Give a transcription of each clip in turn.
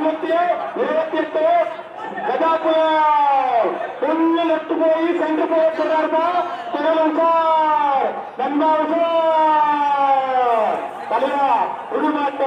இருநூத்தி இருபத்தி எட்டு போய் சென்று போய் சொல்றாருப்பா சார் நன்மாவு சார். தலைவா உருமாட்ட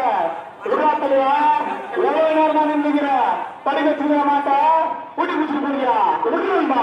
உருவா தலைவா எவ்வளவு நேரம் நின்றுங்கிற படிக்க வச்சுக்கிற மாட்டா கூட்டி குடிச்சிட்டு போறியா? உருணும்பா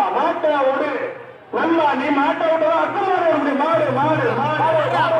நீ மாட்டை விட்டு மாடு மாடு மாடு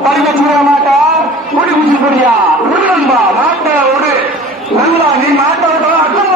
நின்னுங்கிற படிக்க சொல்ல மாட்டா குடி குச்சி போறியா விடுறா மாட்ட ஒரு. நல்லா நீ மாட்ட விட்டு அர்த்தம்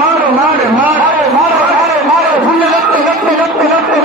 மாடு மாடு மாடு. மாடு மாடு மாடு. மாடு புள்ள புள்ள புள்ள புள்ள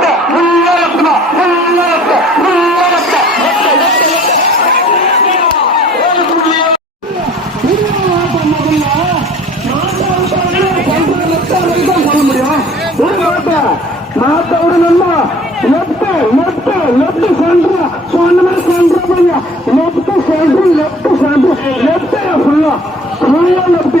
லெப்ட் லெப்ட் லெப்ட் சென்டர் சொன்ன சென்டர் பையா left centre left centre left ஃபுல்லா ஃபுல்லா லெப்ட்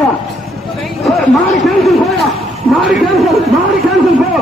மாறி கேன்சல் போயா? மாறி கேன்சல் மாறி கேன்சல் போ.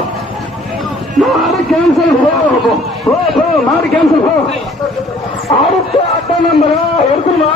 மாறி கேன்சல் போ. போ போ மாறி கேன்சல் போ. அடுத்த அட்டை நம்பர் எடுத்துமா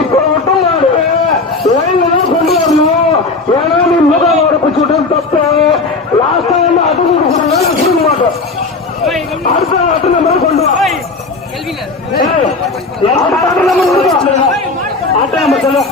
இப்ப மட்டும் லைன்ல தான் கொண்டு வரணும். ஏன்னா நீ முதல் தப்பு. அடுத்த அட்டை நம்பர் கொண்டு வா. ஏய், அடுத்த அட்டை நம்பர் கொண்டு வா அட்டை நம்பர் சொல்லு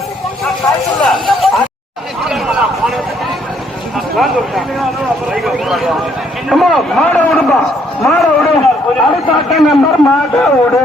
அம்மா மாட விடுப்பா மாட விடு அடுத்த அட்டை நம்பர் மாட விடு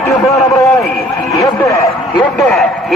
இருபத்தி ஒன்பதாம் நம்பர் வரை எட்டு எட்டு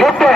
எட்டு.